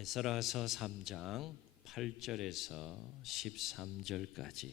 에스라서 3장 8절에서 13절까지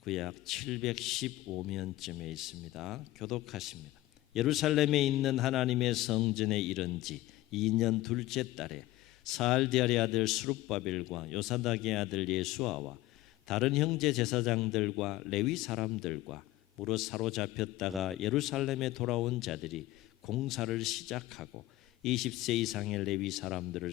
구약 715면쯤에 있습니다. 교독하십니다. 예루살렘에 있는 하나님의 성전에 이른 지 2년 둘째 달에 사알디아의 아들 수룹바벨과 요사닥의 아들 예수아와 다른 형제 제사장들과 레위 사람들과 무릇 사로잡혔다가 예루살렘에 돌아온 자들이 공사를 시작하고 20세 이상의 레위 사람들을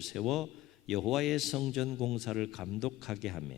세워 여호와의 성전 공사를 감독하게 하며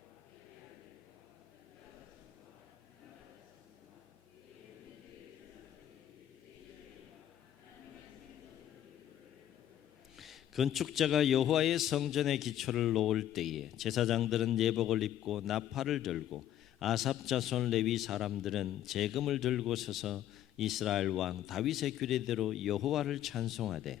건축자가 여호와의 성전의 기초를 놓을 때에 제사장들은 예복을 입고 나팔을 들고 아삽 자손 레위 사람들은 재금을 들고 서서 이스라엘 왕 다윗의 규례대로 여호와를 찬송하되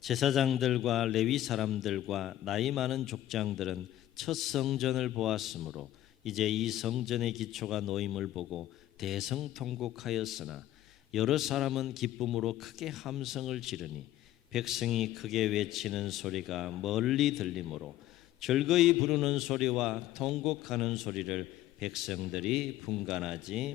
제사장들과 레위 사람들과 나이 많은 족장들은 첫 성전을 보았으므로 이제 이 성전의 기초가 놓임을 보고 대성통곡하였으나 여러 사람은 기쁨으로 크게 함성을 지르니 백성이 크게 외치는 소리가 멀리 들리므로 즐거이 부르는 소리와 통곡하는 소리를 백성들이 분간하지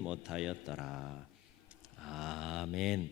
못하였더라. 아멘.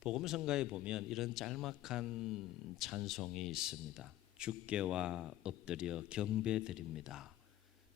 복음성가에 보면 이런 짤막한 찬송이 있습니다. 주께와 엎드려 경배드립니다.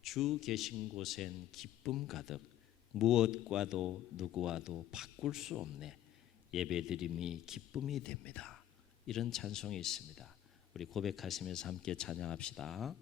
주 계신 곳엔 기쁨 가득 무엇과도 누구와도 바꿀 수 없네. 예배드림이 기쁨이 됩니다. 이런 찬송이 있습니다. 우리 고백하시면서 함께 찬양합시다.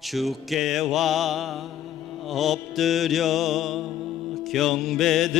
주께와 엎드려 경배드립니다.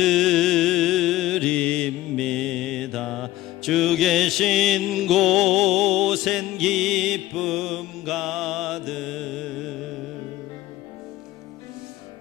주 계신 곳엔 기쁨 가득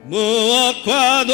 무엇과도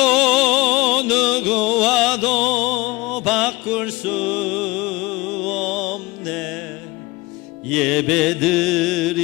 누구와도 바꿀 수 없네 예배드림이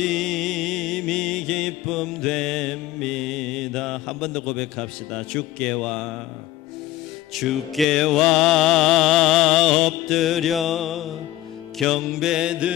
기쁨 됩니다. 한 번 더 고백합시다. 주께와 주께와 엎드려 경배드립니다.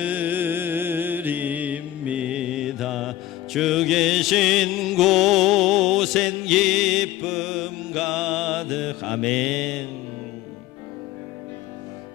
주 계신 곳엔 기쁨 가득. 아멘.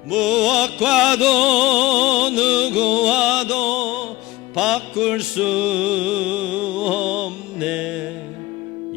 무엇과도 누구와도 바꿀 수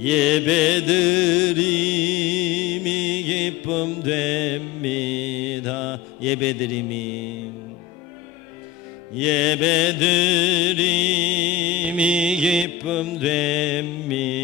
예배드림이 기쁨 됩니다. 예배드림이. 예배드림이 기쁨 됩니다.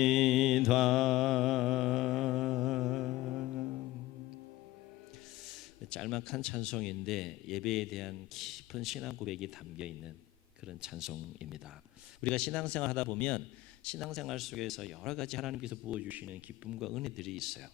짤막한 찬송인데 예배에 대한 깊은 신앙 고백이 담겨 있는 그런 찬송입니다. 우리가 신앙생활 하다 보면 신앙생활 속에서 여러 가지 하나님께서 부어주시는 기쁨과 은혜들이 있어요.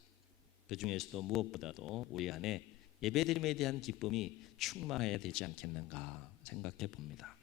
그 중에서도 무엇보다도 우리 안에 예배드림에 대한 기쁨이 충만해야 되지 않겠는가 생각해 봅니다.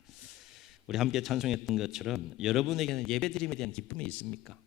우리 함께 찬송했던 것처럼 여러분에게는 예배드림에 대한 기쁨이 있습니까?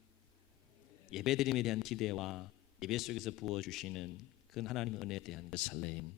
예배드림에 대한 기대와 예배 속에서 부어주시는 그 하나님의 은혜에 대한 그 설렘,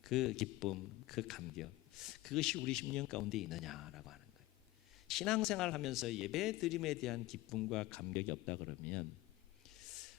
그 기쁨, 그 감격, 그것이 우리 심령 가운데 있느냐라고 하는. 신앙생활 하면서 예배 드림에 대한 기쁨과 감격이 없다 그러면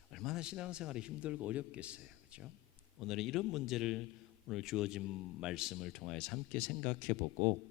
얼마나 신앙생활이 힘들고 어렵겠어요. 그렇죠? 오늘은 이런 문제를 오늘 주어진 말씀을 통해서 함께 생각해 보고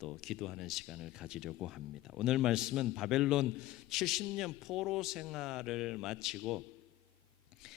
또 기도하는 시간을 가지려고 합니다. 오늘 말씀은 바벨론 70년 포로 생활을 마치고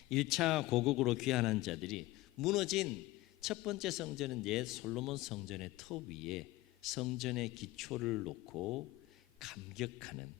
1차 고국으로 귀환한 자들이 무너진 첫 번째 성전은 옛 솔로몬 성전의 터 위에 성전의 기초를 놓고 감격하는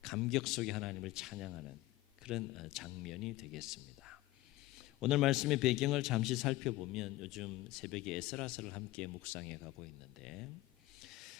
감격 속에 하나님을 찬양하는 그런 장면이 되겠습니다. 오늘 말씀의 배경을 잠시 살펴보면 요즘 새벽에 에스라서를 함께 묵상해 가고 있는데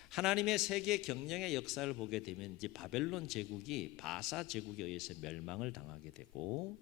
하나님의 세계 경영의 역사를 보게 되면 이제 바벨론 제국이 바사 제국에 의해서 멸망을 당하게 되고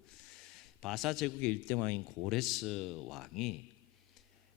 바사 제국의 일대왕인 고레스 왕이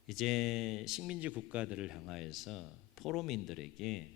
이제 식민지 국가들을 향하여서 포로민들에게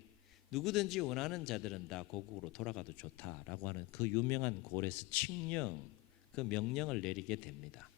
누구든지 원하는 자들은 다 고국으로 돌아가도 좋다라고 하는 그 유명한 고레스 칙령 그 명령을 내리게 됩니다.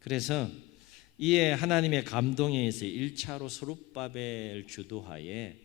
그래서 이에 하나님의 감동에 의해서 1차로 소룹바벨 주도하에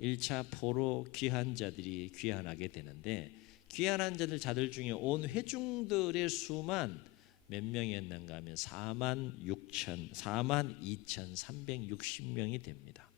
1차 포로 귀한 자들이 귀환하게 되는데 귀환한 자들 자들 중에 온 회중들의 수만 몇 명이었는가 하면 4만 6천 4만 2천 360명이 됩니다.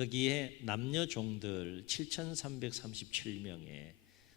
거기에 남녀 종들 7,337명에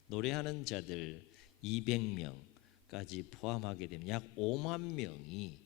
노래하는 자들 200명까지 포함하게 되면 약 5만 명이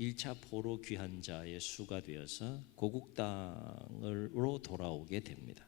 1차 포로 귀한 자의 수가 되어서 고국 땅으로 돌아오게 됩니다.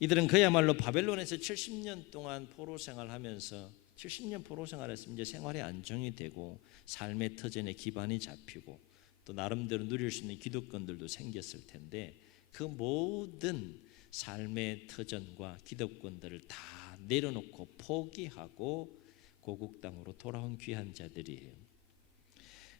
이들은 그야말로 바벨론에서 70년 동안 포로 생활하면서 70년 포로 생활했으면 이제 생활의 안정이 되고 삶의 터전에 기반이 잡히고 또 나름대로 누릴 수 있는 기득권들도 생겼을 텐데 그 모든 삶의 터전과 기득권들을 다 내려놓고 포기하고 고국 땅으로 돌아온 귀한 자들이에요.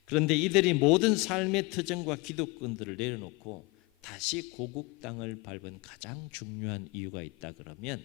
그런데 이들이 모든 삶의 터전과 기득권들을 내려놓고 다시 고국 땅을 밟은 가장 중요한 이유가 있다 그러면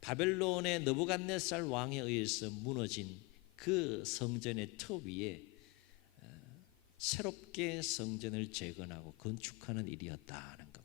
바벨론의 느부갓네살 왕에 의해서 무너진 그 성전의 터 위에 새롭게 성전을 재건하고 건축하는 일이었다는 겁니다.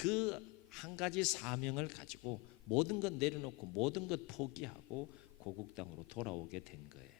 그 한 가지 사명을 가지고 모든 것 내려놓고 모든 것 포기하고 고국 땅으로 돌아오게 된 거예요.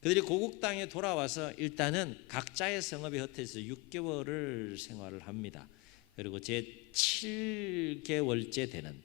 그들이 고국 땅에 돌아와서 일단은 각자의 성읍에 흩어서 6개월을 생활을 합니다. 그리고 제 7개월째 되는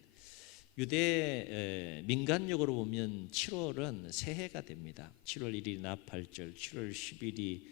유대 민간력으로 보면 7월은 새해가 됩니다. 7월 1일이 나팔절, 7월 10일이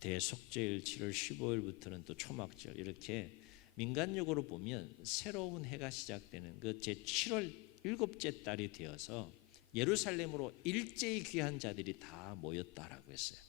대속절, 7월 15일부터는 또 초막절 이렇게 민간력으로 보면 새로운 해가 시작되는 그 제 7월 일곱째 달이 되어서 예루살렘으로 일제히 귀한 자들이 다 모였다라고 했어요.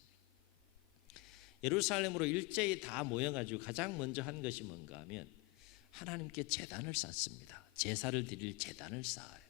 예루살렘으로 일제히 다 모여가지고 가장 먼저 한 것이 뭔가 하면 하나님께 재단을 쌓습니다. 제사를 드릴 재단을 쌓아요.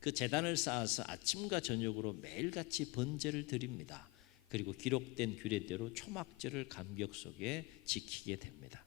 그 재단을 쌓아서 아침과 저녁으로 매일같이 번제를 드립니다. 그리고 기록된 규례대로 초막절을 감격 속에 지키게 됩니다.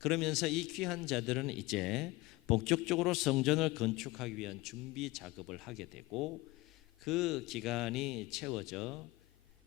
그러면서 이 귀한 자들은 이제 본격적으로 성전을 건축하기 위한 준비 작업을 하게 되고 그 기간이 채워져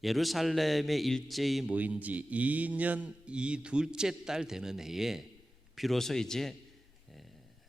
예루살렘에 일제히 모인 지 2년 이 둘째 달 되는 해에 비로소 이제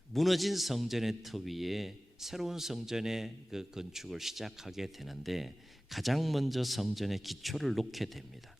무너진 성전의 터 위에 새로운 성전의 그 건축을 시작하게 되는데 가장 먼저 성전의 기초를 놓게 됩니다.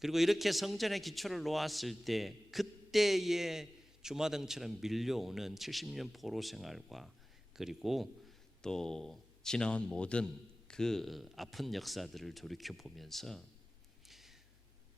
그리고 이렇게 성전의 기초를 놓았을 때 그 때의 주마등처럼 밀려오는 70년 포로 생활과 그리고 또 지나온 모든 그 아픈 역사들을 돌이켜 보면서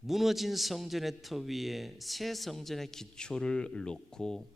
무너진 성전의 터 위에 새 성전의 기초를 놓고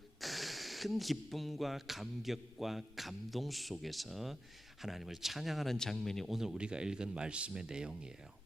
큰 기쁨과 감격과 감동 속에서 하나님을 찬양하는 장면이 오늘 우리가 읽은 말씀의 내용이에요.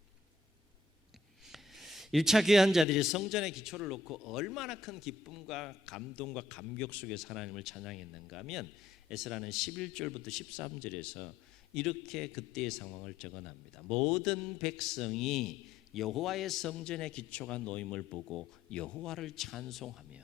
1차 귀한 자들이 성전의 기초를 놓고 얼마나 큰 기쁨과 감동과 감격 속에서 하나님을 찬양했는가 하면 에스라는 11절부터 13절에서 이렇게 그때의 상황을 적어납니다. 모든 백성이 여호와의 성전의 기초가 놓임을 보고 여호와를 찬송하며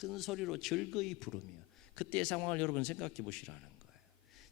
큰 소리로 즐거이 부르며 그때의 상황을 여러분 생각해 보시라는 거예요.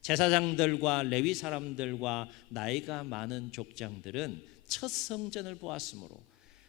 제사장들과 레위 사람들과 나이가 많은 족장들은 첫 성전을 보았으므로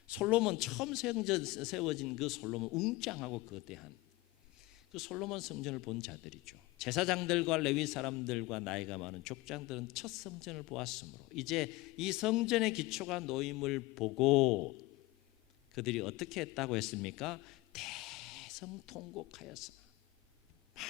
솔로몬 처음 성전 세워진 그 솔로몬 웅장하고 거대한 그 솔로몬 성전을 본 자들이죠. 제사장들과 레위 사람들과 나이가 많은 족장들은 첫 성전을 보았으므로 이제 이 성전의 기초가 놓임을 보고 그들이 어떻게 했다고 했습니까? 대성통곡하였어. 막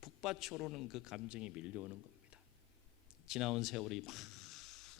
북받쳐오르는 그 감정이 밀려오는 겁니다. 지나온 세월이 막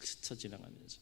스쳐 지나가면서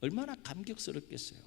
얼마나 감격스럽겠어요.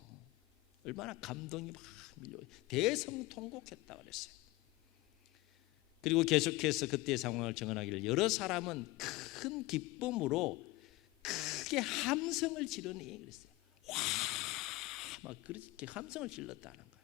얼마나 감동이 막 밀려 대성통곡했다 그랬어요. 그리고 계속해서 그때의 상황을 정언하기를 여러 사람은 큰 기쁨으로 크게 함성을 지르니 그랬어요. 와, 막 그렇게 함성을 질렀다는 거예요.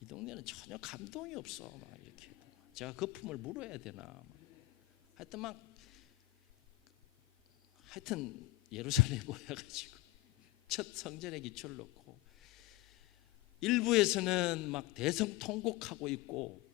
이 동네는 전혀 감동이 없어. 막 이렇게 제가 거품을 물어야 되나. 막. 하여튼 막 하여튼 예루살렘에 모여가지고 첫 성전의 기초를 놓고 일부에서는 막 대성 통곡하고 있고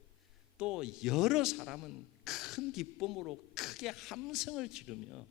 또 여러 사람은 큰 기쁨으로 크게 함성을 지르며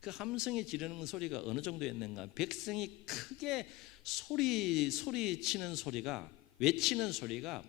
그 함성이 지르는 소리가 어느 정도였는가 백성이 크게 소리 소리 치는 소리가 외치는 소리가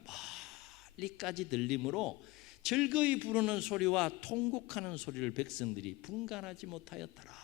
멀리까지 들리므로 즐거이 부르는 소리와 통곡하는 소리를 백성들이 분간하지 못하였더라.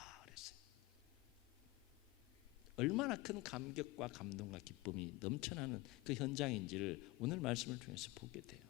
얼마나 큰 감격과 감동과 기쁨이 넘쳐나는 그 현장인지를 오늘 말씀을 통해서 보게 돼요.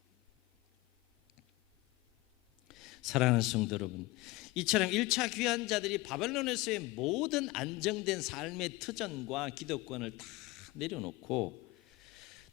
사랑하는 성도 여러분, 이처럼 1차 귀한 자들이 바벨론에서의 모든 안정된 삶의 터전과 기득권을 다 내려놓고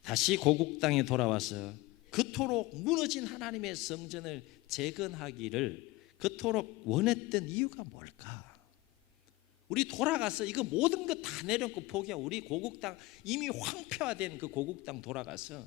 다시 고국 땅에 돌아와서 그토록 무너진 하나님의 성전을 재건하기를 그토록 원했던 이유가 뭘까? 우리 돌아가서 이거 모든 것다 내려놓고 포기하고 우리 고국 땅 이미 황폐화된 그 고국 땅 돌아가서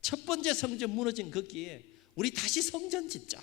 첫 번째 성전 무너진 거기에 우리 다시 성전 짓자.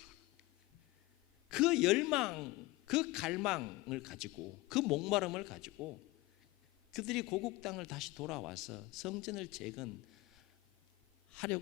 그 열망, 그 갈망을 가지고 그 목마름을 가지고 그들이 고국 땅을 다시 돌아와서 성전을 재건하려고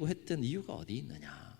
했던 이유가 어디 있느냐?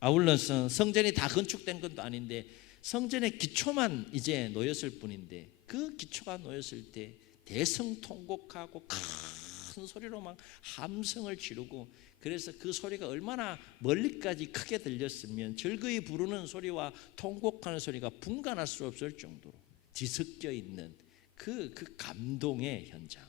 아울러서 성전이 다 건축된 것도 아닌데 성전의 기초만 이제 놓였을 뿐인데 그 기초가 놓였을 때 대성통곡하고 큰 소리로 막 함성을 지르고 그래서 그 소리가 얼마나 멀리까지 크게 들렸으면 즐거이 부르는 소리와 통곡하는 소리가 분간할 수 없을 정도로 뒤섞여 있는 그, 그 감동의 현장.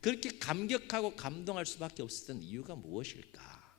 그렇게 감격하고 감동할 수밖에 없었던 이유가 무엇일까?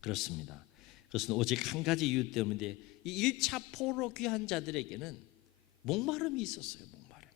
그렇습니다. 그것은 오직 한 가지 이유 때문인데 이 1차 포로 귀한 자들에게는 목마름이 있었어요. 목마름이.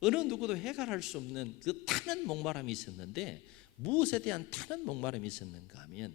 어느 누구도 해결할 수 없는 그 타는 목마름이 있었는데 무엇에 대한 타는 목마름이 있었는가 하면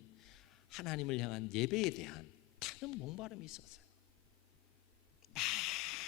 하나님을 향한 예배에 대한 타는 목마름이 있었어요.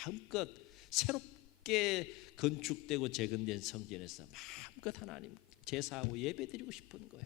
마음껏 새롭게 건축되고 재건된 성전에서 마음껏 하나님 제사하고 예배드리고 싶은 거예요.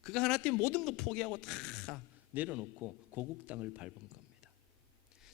그가 하나 때문에 모든 거 포기하고 다 내려놓고 고국 땅을 밟은 겁니다.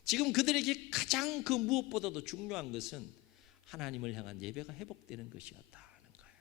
지금 그들에게 가장 그 무엇보다도 중요한 것은 하나님을 향한 예배가 회복되는 것이었다는 거예요.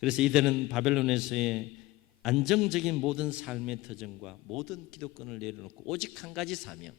그래서 이들은 바벨론에서의 안정적인 모든 삶의 터전과 모든 기독권을 내려놓고 오직 한 가지 사명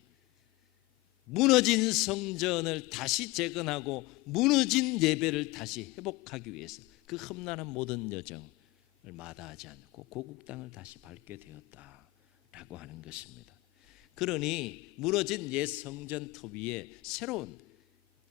무너진 성전을 다시 재건하고 무너진 예배를 다시 회복하기 위해서 그 험난한 모든 여정을 마다하지 않고 고국 땅을 다시 밟게 되었다라고 하는 것입니다. 그러니 무너진 옛 성전 터 위에 새로운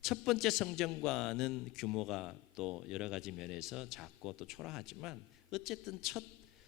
첫 번째 성전과는 규모가 또 여러 가지 면에서 작고 또 초라하지만 어쨌든 첫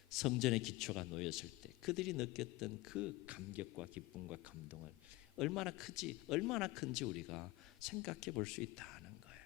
성전의 기초가 놓였을 때 그들이 느꼈던 그 감격과 기쁨과 감동을 얼마나 크지 얼마나 큰지 우리가 생각해 볼 수 있다는 거예요.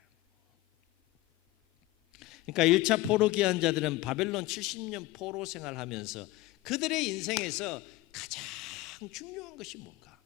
그러니까 1차 포로 귀한 자들은 바벨론 70년 포로 생활하면서 그들의 인생에서 가장 중요한 것이 뭔가?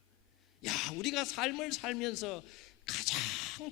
야, 우리가 삶을 살면서 가장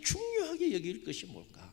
중요하게 여길 것이 뭔가?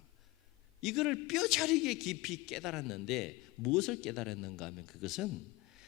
이거를 뼈저리게 깊이 깨달았는데 무엇을 깨달았는가 하면 그것은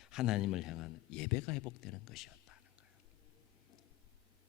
하나님을 향한 예배가 회복되는 것이었다는 거예요.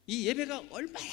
이 예배가 얼마나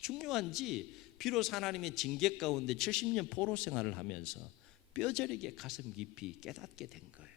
중요한지 비로소 하나님의 징계 가운데 70년 포로 생활을 하면서 뼈저리게 가슴 깊이 깨닫게 된 거예요.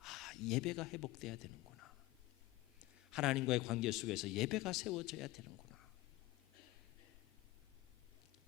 아, 예배가 회복돼야 되는구나. 하나님과의 관계 속에서 예배가 세워져야 되는구나.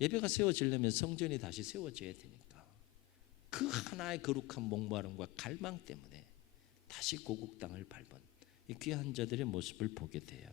예배가 세워지려면 성전이 다시 세워져야 되니까 그 하나의 거룩한 목마름과 갈망 때문에 다시 고국 땅을 밟은 이 귀한 자들의 모습을 보게 돼요.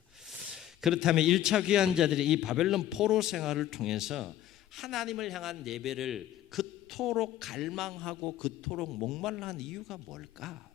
그렇다면 1차 귀한 자들이 이 바벨론 포로 생활을 통해서 하나님을 향한 예배를 그토록 갈망하고 그토록 목말라 한 이유가 뭘까?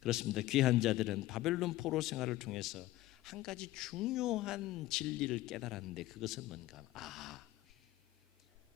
그렇습니다. 귀한 자들은 바벨론 포로 생활을 통해서 한 가지 중요한 진리를 깨달았는데 그것은 뭔가? 아,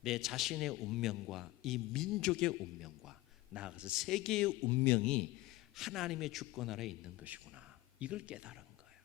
내 자신의 운명과 이 민족의 운명과 나아가서 세계의 운명이 하나님의 주권 아래 있는 것이구나. 이걸 깨달은 거예요.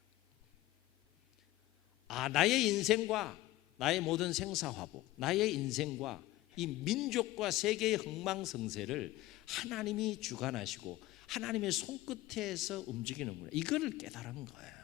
아, 나의 인생과 나의 모든 생사화복, 나의 인생과 이 민족과 세계의 흥망성쇠를 하나님이 주관하시고 하나님의 손끝에서 움직이는구나. 이거를 깨달은 거예요.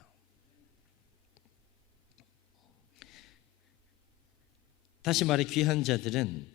다시 말해 귀한 자들은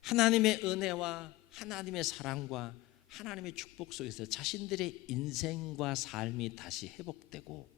하나님의 은혜와 하나님의 사랑과 하나님의 축복 속에서 자신들의 인생과 삶이 다시 회복되고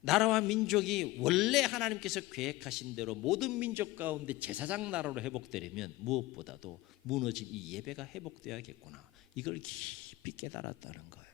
나라와 민족이 원래 하나님께서 계획하신 대로 모든 민족 가운데 제사장 나라로 회복되려면 무엇보다도 무너진 이 예배가 회복되어야겠구나. 이걸 깊이 깨달았다는 거예요.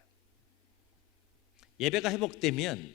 예배가 회복되면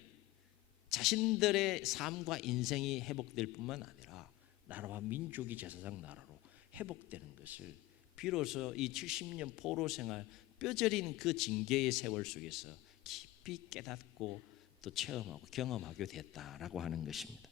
자신들의 삶과 인생이 회복될 뿐만 아니라 나라와 민족이 제사장 나라로 회복되는 것을 비로소 이 70년 포로 생활 뼈저린 그 징계의 세월 속에서 깊이 깨닫고 또 체험하고 경험하게 됐다라고 하는 것입니다.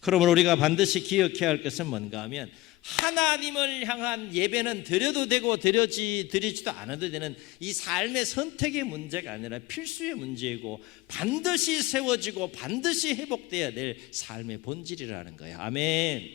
그러므로 우리가 반드시 기억해야 할 것은 뭔가 하면 하나님을 향한 예배는 드려도 되고 드려지 드리지도 않아도 되는 이 삶의 선택의 문제가 아니라 필수의 문제이고 반드시 세워지고 반드시 회복돼야 될 삶의 본질이라는 거예요. 아멘.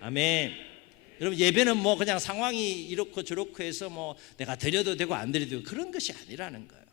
아멘. 여러분 예배는 뭐 그냥 상황이 이렇고 저렇고 해서 뭐 내가 드려도 되고 안 드려도 되고 그런 것이 아니라는 거예요.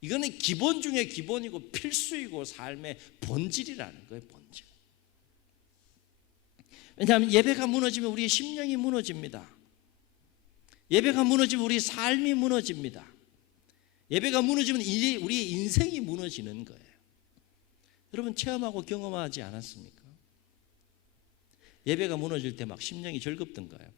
이거는 기본 중에 기본이고 필수이고 삶의 본질이라는 거예요, 본질. 왜냐하면 예배가 무너지면 우리의 심령이 무너집니다. 예배가 무너지면 우리 삶이 무너집니다. 예배가 무너지면 우리의 인생이 무너지는 거예요. 여러분 체험하고 경험하지 않았습니까? 예배가 무너질 때 막 심령이 즐겁던가요?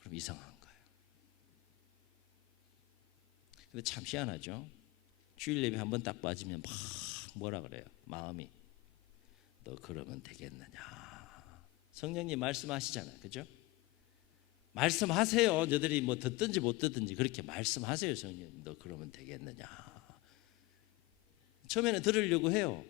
그럼 이상한 거예요. 근데 참 희한하죠. 주일 예배 한 번 딱 빠지면 막 뭐라 그래요? 마음이 너 그러면 되겠느냐? 성령님 말씀하시잖아요, 그죠? 말씀하세요. 너들이 뭐 듣든지 못 듣든지 그렇게 말씀하세요, 성령님. 너 그러면 되겠느냐? 처음에는 들으려고 해요.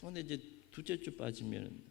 근데 이제 두째 주 빠지면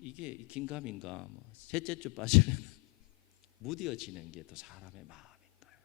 이게 긴감인가? 뭐 셋째 주 빠지면 무뎌지는 게 또 사람의 마음인 거예요.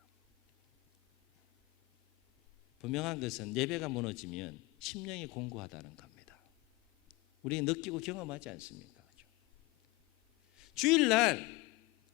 분명한 것은 예배가 무너지면 심령이 공고하다는 겁니다. 우리 느끼고 경험하지 않습니까? 주일날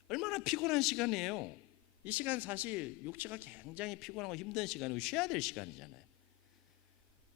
얼마나 피곤한 시간이에요. 이 시간 사실 육체가 굉장히 피곤하고 힘든 시간이고 쉬어야 될 시간이잖아요.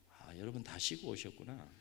아, 여러분 다 쉬고 오셨구나.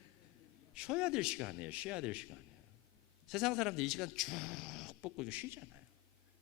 쉬어야 될 시간이에요. 쉬어야 될 시간이에요. 세상 사람들 이 시간 쭉 뻗고 쉬잖아요.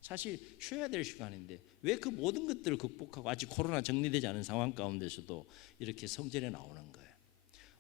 사실 쉬어야 될 시간인데 왜 그 모든 것들을 극복하고 아직 코로나 정리되지 않은 상황 가운데서도 이렇게 성전에 나오는 거예요.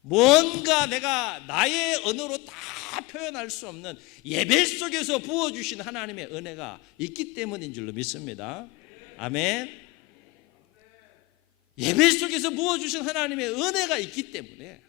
뭔가 내가 나의 언어로 다 표현할 수 없는 예배 속에서 부어주신 하나님의 은혜가 있기 때문인 줄로 믿습니다. 아멘. 예배 속에서 부어주신 하나님의 은혜가 있기 때문에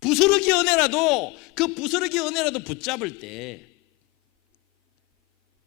부스러기 은혜라도 그 부스러기 은혜라도 붙잡을 때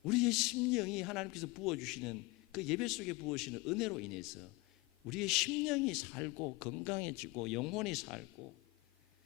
우리의 심령이 하나님께서 부어주시는 그 예배 속에 부어주시는 은혜로 인해서 우리의 심령이 살고 건강해지고 영혼이 살고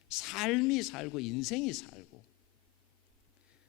삶이 살고 인생이 살고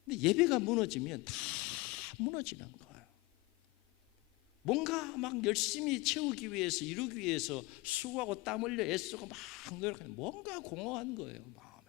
근데 예배가 무너지면 다 무너지는 거예요. 뭔가 막 열심히 채우기 위해서 이루기 위해서 수고하고 땀 흘려 애쓰고 막 노력하는 뭔가 공허한 거예요 마음에.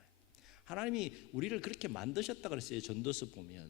하나님이 우리를 그렇게 만드셨다 그랬어요 전도서 보면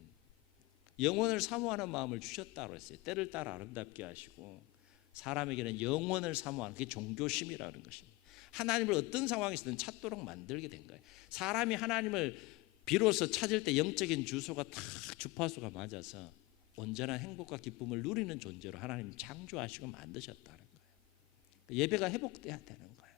영혼을 사모하는 마음을 주셨다 그랬어요. 때를 따라 아름답게 하시고 사람에게는 영혼을 사모하는 그게 종교심이라는 것입니다. 하나님을 어떤 상황에서든 찾도록 만들게 된 거예요. 사람이 하나님을 비로소 찾을 때 영적인 주소가 탁 주파수가 맞아서 온전한 행복과 기쁨을 누리는 존재로 하나님 창조하시고 만드셨다는 거예요. 예배가 회복돼야 되는 거예요.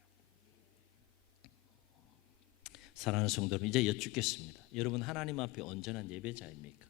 사랑하는 성도 여러분, 이제 여쭙겠습니다. 여러분 하나님 앞에 온전한 예배자입니까?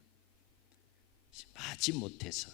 마지 못해서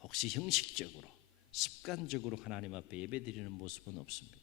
혹시 형식적으로 습관적으로 하나님 앞에 예배드리는 모습은 없습니까?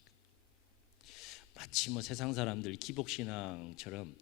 마치 뭐 세상 사람들 기복 신앙처럼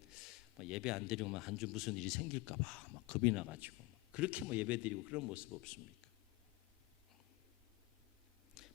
예배 안 드리면 한 주 무슨 일이 생길까봐 막 겁이 나가지고 그렇게 뭐 예배 드리고 그런 모습 없습니까?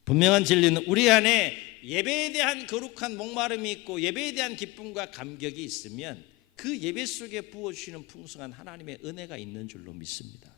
분명한 진리는 우리 안에 예배에 대한 거룩한 목마름이 있고 예배에 대한 기쁨과 감격이 있으면 그 예배 속에 부어주시는 풍성한 하나님의 은혜가 있는 줄로 믿습니다.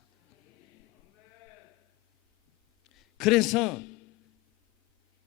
그래서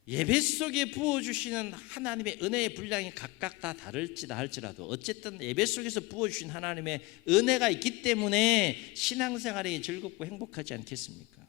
예배 속에 부어주시는 하나님의 은혜의 분량이 각각 다 다를지다 할지라도 어쨌든 예배 속에서 부어주신 하나님의 은혜가 있기 때문에 신앙생활이 즐겁고 행복하지 않겠습니까?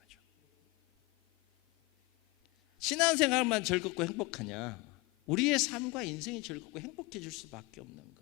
신앙생활만 즐겁고 행복하냐? 우리의 삶과 인생이 즐겁고 행복해질 수밖에 없는 거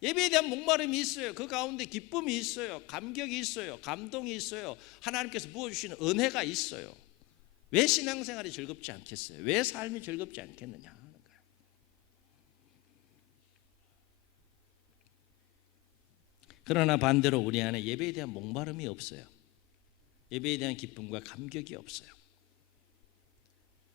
예배에 대한 목마름이 있어요. 그 가운데 기쁨이 있어요. 감격이 있어요. 감동이 있어요. 하나님께서 부어주시는 은혜가 있어요. 왜 신앙생활이 즐겁지 않겠어요? 왜 삶이 즐겁지 않겠느냐. 그러나 반대로 우리 안에 예배에 대한 목마름이 없어요. 예배에 대한 기쁨과 감격이 없어요.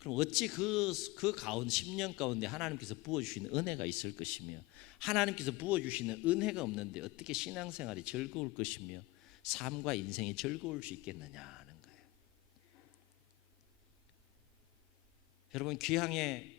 그럼 어찌 그, 그 가운데 10년 가운데 하나님께서 부어주시는 은혜가 있을 것이며 하나님께서 부어주시는 은혜가 없는데 어떻게 신앙생활이 즐거울 것이며 삶과 인생이 즐거울 수 있겠느냐 하는 거예요. 여러분 귀향에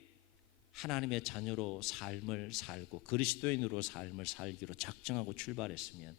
하나님의 자녀로 삶을 살고 그리스도인으로 삶을 살기로 작정하고 출발했으면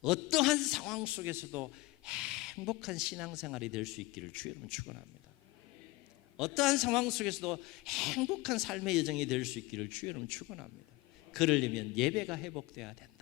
어떠한 상황 속에서도 행복한 신앙생활이 될 수 있기를 주의 이름 축원합니다. 어떠한 상황 속에서도 행복한 삶의 여정이 될 수 있기를 주의 이름 축원합니다. 그러려면 예배가 회복돼야 된다.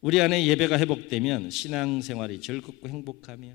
우리 안에 예배가 회복되면 신앙생활이 즐겁고 행복하며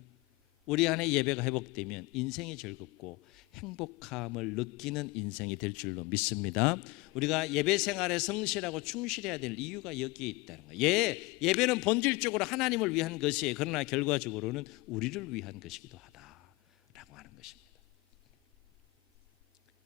우리 안에 예배가 회복되면 인생이 즐겁고 행복함을 느끼는 인생이 될 줄로 믿습니다. 우리가 예배 생활에 성실하고 충실해야 될 이유가 여기에 있다는 거예요. 예, 예배는 본질적으로 하나님을 위한 것이에요. 그러나 결과적으로는 우리를 위한 것이기도 하다라고 하는 것입니다.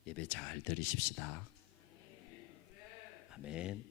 예배 잘 들으십시다. 아멘.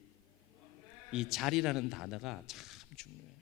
이 자리라는 단어가 참 중요해요.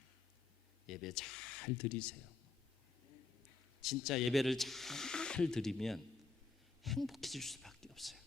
예배 잘 드리세요. 진짜 예배를 잘 드리면 행복해질 수밖에 없어요.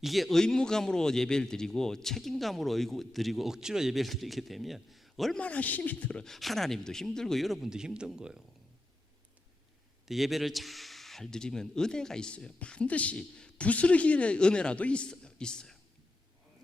이게 의무감으로 예배를 드리고 책임감으로 드리고 억지로 예배를 드리게 되면 얼마나 힘이 들어요. 하나님도 힘들고 여러분도 힘든 거예요. 예배를 잘 드리면 은혜가 있어요. 반드시 부스러기의 은혜라도 있어요. 있어요.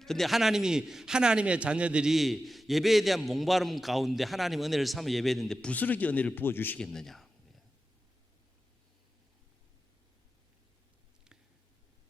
근데 하나님이 하나님의 자녀들이 예배에 대한 목마름 가운데 하나님 은혜를 삼아 예배했는데 부스러기 은혜를 부어 주시겠느냐?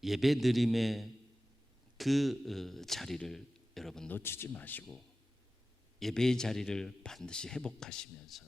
예배 드림의 그 어, 자리를 여러분 놓치지 마시고 예배의 자리를 반드시 회복하시면서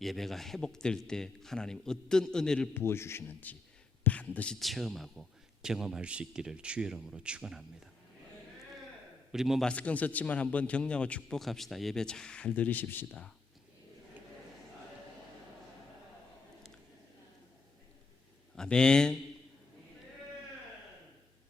예배가 회복될 때 하나님 어떤 은혜를 부어 주시는지 반드시 체험하고 경험할 수 있기를 주의 이름으로 축원합니다. 우리 뭐 마스크 썼지만 한번 격려하고 축복합시다. 예배 잘 들으십시다. 아멘.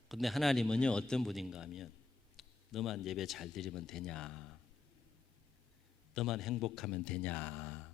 근데 하나님은요 어떤 분인가 하면 너만 예배 잘 드리면 되냐? 너만 행복하면 되냐?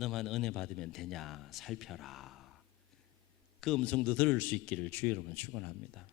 너만 은혜 받으면 되냐? 살펴라. 그 음성도 들을 수 있기를 주의 여러분 축원합니다.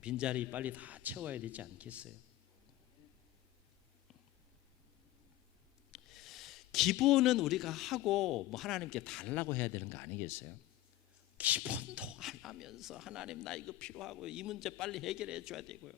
빈자리 빨리 다 채워야 되지 않겠어요? 기본은 우리가 하고 뭐 하나님께 달라고 해야 되는 거 아니겠어요? 기본도 안 하면서 하나님 나 이거 필요하고요. 이 문제 빨리 해결해 줘야 되고요.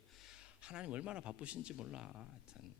하나님 얼마나 바쁘신지 몰라. 하여튼.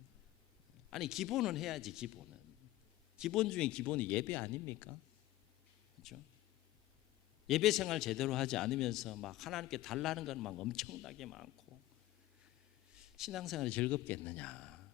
아니 기본은 해야지 기본은. 기본 중에 기본이 예배 아닙니까? 그렇죠? 예배 생활 제대로 하지 않으면서 막 하나님께 달라는 건 막 엄청나게 많고 신앙생활이 즐겁겠느냐?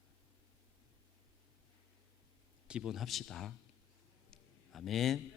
기본 합시다. 아멘.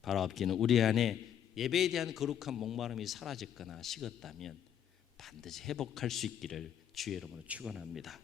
바로 앞기는 우리 안에 예배에 대한 거룩한 목마름이 사라졌거나 식었다면 반드시 회복할 수 있기를 주의 이름으로 축원합니다.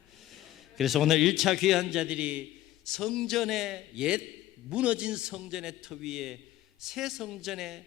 그래서 오늘 1차 귀한 자들이 성전의 옛 무너진 성전의 터 위에 새 성전의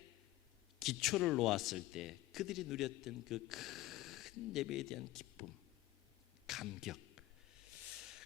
기초를 놓았을 때 그들이 누렸던 그 큰 예배에 대한 기쁨, 감격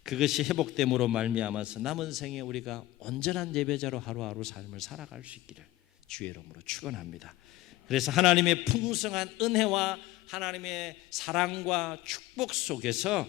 그것이 회복됨으로 말미암아서 남은 생에 우리가 온전한 예배자로 하루하루 삶을 살아갈 수 있기를 주의 이름으로 축원합니다. 그래서 하나님의 풍성한 은혜와 하나님의 사랑과 축복 속에서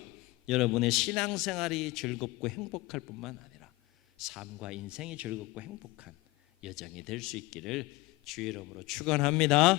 여러분의 신앙생활이 즐겁고 행복할 뿐만 아니라 삶과 인생이 즐겁고 행복한 여정이 될 수 있기를 주의 이름으로 축원합니다.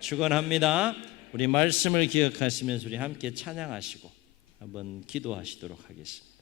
축원합니다. 우리 말씀을 기억하시면서 우리 함께 찬양하시고 한번 기도하시도록 하겠습니다.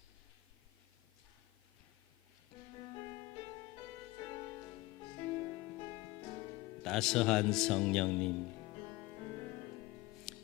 따스한 성령님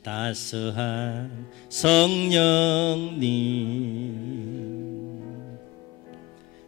따스한 성령님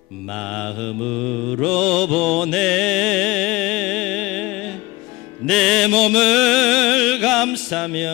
마음으로 보내 내 몸을 감싸며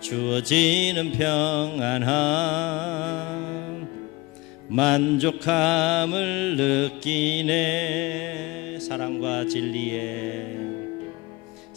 주어지는 평안함 만족함을 느끼네. 사랑과 진리에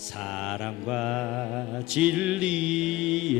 사랑과 진리에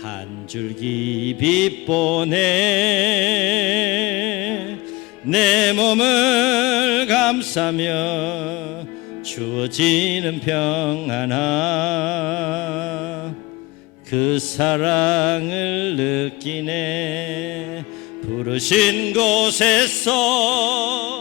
한 줄기 빛 보내 내 몸을 감싸며 주어지는 평안함 그 사랑을 느끼네. 부르신 곳에서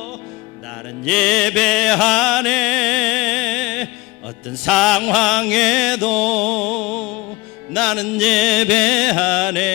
예배하네. 어떤 상황에도 나는 예배하네.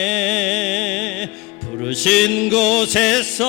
부르신 곳에서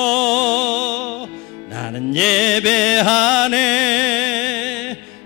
나는 예배하네.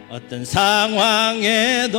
어떤 상황에도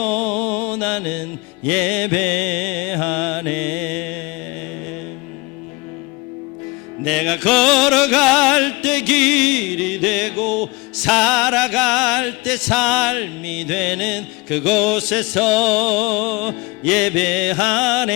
나는 예배하네. 내가 걸어갈 때 길이 되고 살아갈 때 삶이 되는 그곳에서 예배하네.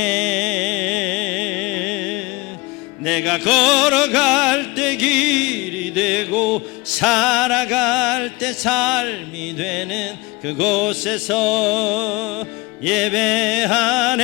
내가 걸어갈 때 길이 되고 살아갈 때 삶이 되는 그곳에서 예배하네.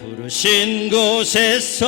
부르신 곳에서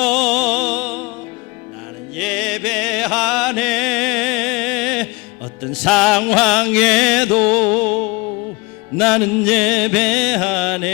나는 예배하네 어떤 상황에도 나는 예배하네.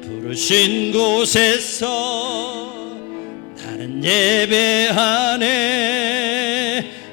부르신 곳에서 나는 예배하네.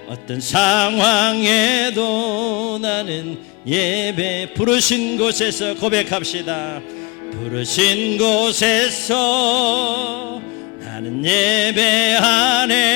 어떤 상황에도 나는 예배 부르신 곳에서 고백합시다. 부르신 곳에서 나는 예배하네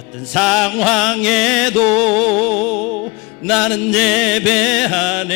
어떤 상황에도 나는 예배하네.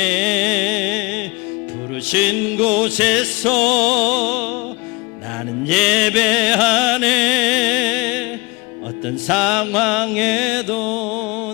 부르신 곳에서 나는 예배하네. 어떤 상황에도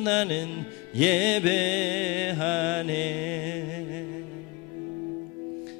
나는 예배하네.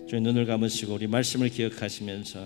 주의 눈을 감으시고 우리 말씀을 기억하시면서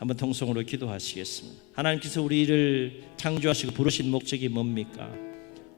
한번 통성으로 기도하시겠습니다 하나님께서 우리를 창조하시고 부르신 목적이 뭡니까?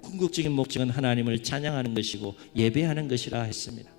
궁극적인 목적은 하나님을 찬양하는 것이고 예배하는 것이라 했습니다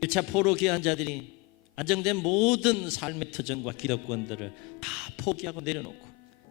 1차 포로 귀한 자들이 안정된 모든 삶의 터전과 기득권들을 다 포기하고 내려놓고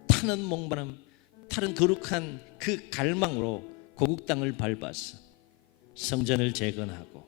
타는 목마름, 타는 거룩한 그 갈망으로 고국 땅을 밟아서 성전을 재건하고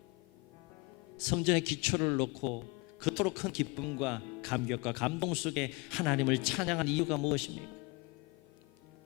성전의 기초를 놓고 그토록 큰 기쁨과 감격과 감동 속에 하나님을 찬양한 이유가 무엇입니까?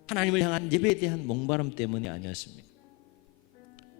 하나님을 향한 예배에 대한 목마름 때문이 아니었습니까?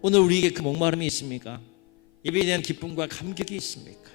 오늘 우리에게 그 목마름이 있습니까? 예배에 대한 기쁨과 감격이 있습니까?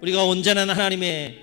우리가 온전한 하나님의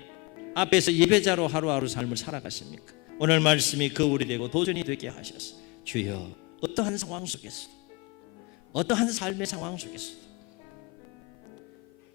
앞에서 예배자로 하루하루 삶을 살아가십니까? 오늘 말씀이 거울이 되고 도전이 되게 하셔서 주여 어떠한 상황 속에서 어떠한 삶의 상황 속에서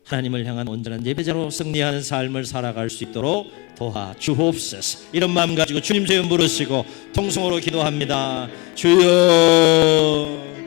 하나님을 향한 온전한 예배자로 승리하는 삶을 살아갈 수 있도록 도와 주옵소서. 이런 마음 가지고 주님 제 이름 부르시고 통성으로 기도합니다. 주여